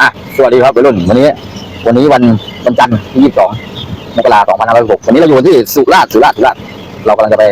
อะสวัสดีครับวัยรุ่นวันนี้ วันนี้วันวันจันทร์ที่22มกราคม2566วันนี้เราอยู่ที่สุราษฎร์สุราษฎร์สุราษฎร์เรากำลังจะไป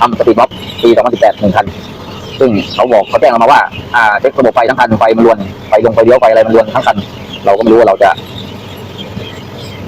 ทำสปีดบ็อกซ์ปี2018หนึ่งคันซึ่งเขาบอกเขาแจ้งเรามาว่าอ่าเช็คระบบไฟทั้งคันไฟมันรวนไฟลงไฟเลี้ยวไฟอะไรมันรวนทั้งคัน เราก็ไม่รู้ว่าเราจะ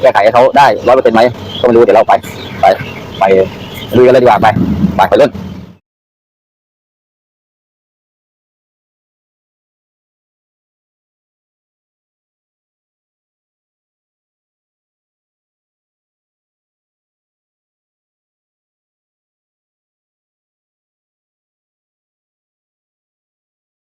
แก้ไขให้เขาได้ร้อยเปอร์เซ็นต์ไหมก็ไม่รู้เดี๋ยวเราไป ไปไปลุยกันเลยดีกว่าไปไปไปริ่ม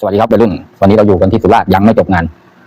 สวัสดีครับวัยรุ่น วันนี้เราอยู่กันที่สุราษฎร์ยังไม่จบงาน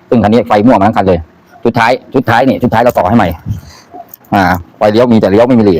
ซึ่งคันนี้ไฟมั่วมาทั้งคันเลย ชุดท้าย ชุดท้ายนี่ ชุดท้ายเราต่อให้ใหม่ อ่า ไฟเลี้ยวมีแต่เลี้ยวไม่มีหลี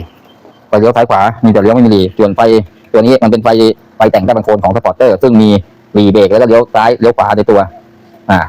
ไฟเลี้ยวซ้ายขวา มีแต่เลี้ยวไม่มีหลีส่วนไฟตัวนี้มันเป็นไฟ ไฟแต่งใต้บังโคนของสปอร์เตอร์ ซึ่งมีหลีเบรกแล้วก็เลี้ยวซ้าย เลี้ยวขวาในตัว อ่า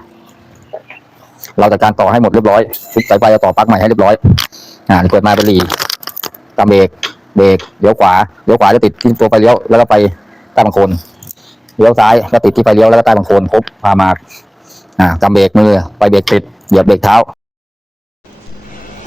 เราจัดการต่อให้หมดเรียบร้อย ชุดสายไฟเราต่อปลั๊กใหม่ให้เรียบร้อย อ่า เปิดมาเป็นหลีตามเบรก เบรก เลี้ยวขวา เลี้ยวขวาจะติดที่ตัวไฟเลี้ยว แล้วก็ไปใต้บังโคน เลี้ยวซ้ายก็ติดที่ไฟเลี้ยวแล้วก็ใต้บังโคนครบพามาอ่ากำเบรกมือไฟเบรกติดเหยียบเบรกเท้า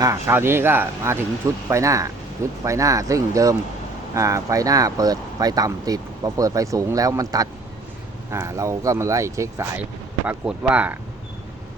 อ่าคราวนี้ก็มาถึงชุดไฟหน้า ชุดไฟหน้าซึ่งเดิมอ่าไฟหน้าเปิดไฟต่ำติดพอเปิดไฟสูงแล้วมันตัดอ่าเราก็มาไล่เช็คสายปรากฏว่า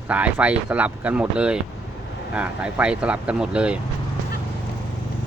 สายไฟสลับกันหมดเลยอ่าสายไฟสลับกันหมดเลย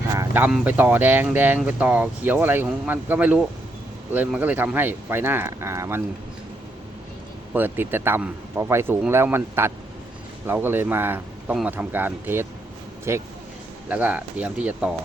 อ่าดำไปต่อแดงแดงไปต่อเขียวอะไรของมันก็ไม่รู้ เลยมันก็เลยทำให้ไฟหน้าอ่ามันเปิดติดแต่ต่ำพอไฟสูงแล้วมันตัด เราก็เลยมาต้องมาทำการเทสเช็ค แล้วก็เตรียมที่จะต่อ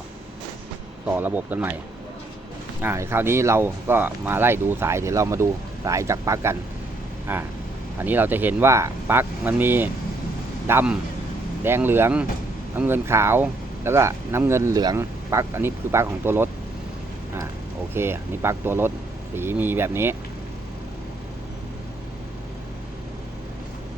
ต่อระบบกันใหม่อ่าคราวนี้เราก็มาไล่ดูสายเดี๋ยวเรามาดูสายจากปลั๊กกันอ่าอันนี้เราจะเห็นว่าปลั๊กมันมีดำแดงเหลืองน้ำเงินขาว แล้วก็น้ำเงินเหลืองปลั๊กอันนี้คือปลั๊กของตัวรถอ่า โอเค นี่ปลั๊กตัวรถ สีมีแบบนี้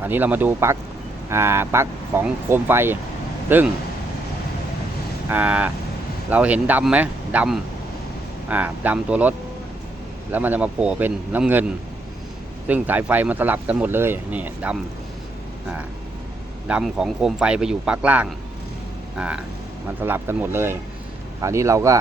อันนี้เรามาดูปลั๊กอ่าปลั๊กของโคมไฟ ซึ่ง อ่า เราเห็นดำไหมดำอ่าดำตัวรถ แล้วมันจะมาโผล่เป็นน้ำเงิน ซึ่งสายไฟมันสลับกันหมดเลย นี่ดำอ่าดำของโคมไฟไปอยู่ปลั๊กล่าง อ่า มันสลับกันหมดเลยคราวนี้เราก็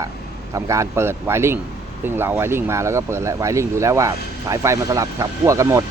ทำการเปิดไวริงซึ่งเราไวริงมาแล้วก็เปิดไวริ่งดูแล้วว่าสายไฟมันสลับสับขั้วกันหมด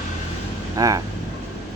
อ่า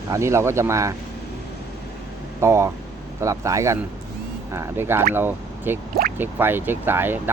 คราวนี้เราก็จะมาต่อสลับสายกันอ่าด้วยการเราเช็คเช็คไฟเช็คสายด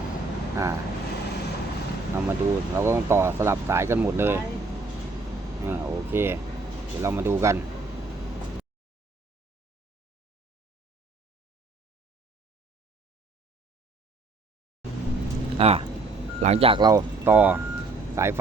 ำอ่าเรามาดูเราก็ต้องต่อสลับสายกันหมดเลยอ่าโอเค เดี๋ยวเรามาดูกัน อ่าหลังจากเราต่อสายไฟ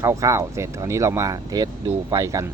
เข้าๆเสร็จคราวนี้เรามาเทสดูไฟกัน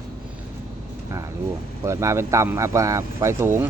อ่าดูเปิดมาเป็นต่ำอะมาไฟสูง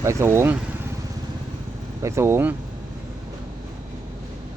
ไฟสูง ไฟสูง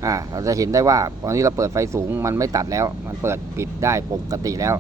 อ่าเราจะเห็นได้ว่าตอนนี้เราเปิดไฟสูงมันไม่ตัดแล้ว มันเปิดปิดได้ปกติแล้ว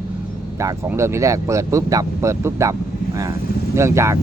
จากของเดิมที่แรกเปิดปุ๊บดับ เปิดปุ๊บดับอ่าเนื่องจาก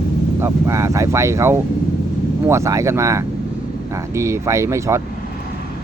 อ่าสายไฟเขามั่วสายกันมาอ่าดีไฟไม่ช็อต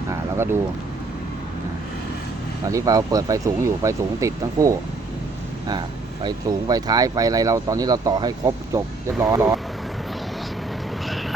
อ่าเราก็ดูตอนนี้เราเปิดไฟสูงอยู่ไฟสูงติดทั้งคู่อ่าไฟสูงไฟท้ายไฟอะไรเราตอนนี้เราต่อให้ครบจบเรียบร้อย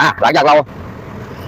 อะหลังจากเรา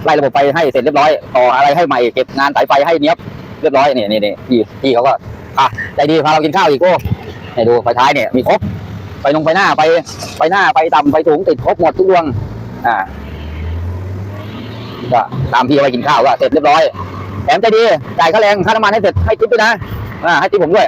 ไล่ระบบไฟให้เสร็จเรียบร้อยต่ออะไรให้ใหม่เก็บงานสายไฟให้เนี้ยบเรียบร้อยนี่นี่นี่พี่พี่เขาก็อะใจดีพาเรากินข้าวอีกโก้เนี่ยดูไฟท้ายเนี่ยมีครบไฟลงไฟหน้าไฟไฟหน้าไฟต่ำไฟสูงติดครบหมดทุกดวงอ่า ก็ตามพี่ไปกินข้าวก็เสร็จเรียบร้อยแถมใจดีจ่ายค่าแรงค่าน้ำมันให้เสร็จให้ทิปด้วยนะอ่าให้ทิปผมด้วย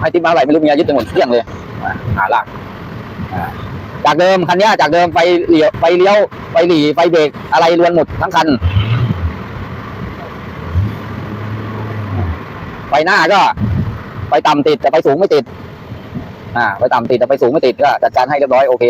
ให้ทิปมาเท่าไหร่ไม่รู้เมียยึดไปหมดเที่ยงเลยหาลากอ่าจากเดิมคันนี้จากเดิมไฟเลี้ยวไฟเลี้ยวไฟหลีไฟเบรกอะไรรวนหมดทั้งคันไฟหน้าก็ไฟต่ำติดแต่ไฟสูงไม่ติด อ่าไฟต่ำติดแต่ไฟสูงไม่ติดก็จัดการให้เรียบร้อยโอเค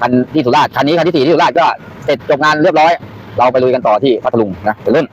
คันที่สุราษฎร์คันนี้คันที่สี่ที่สุราษฎร์ก็เสร็จจบงานเรียบร้อย เราไปลุยกันต่อที่พัทลุงนะเดินเล่น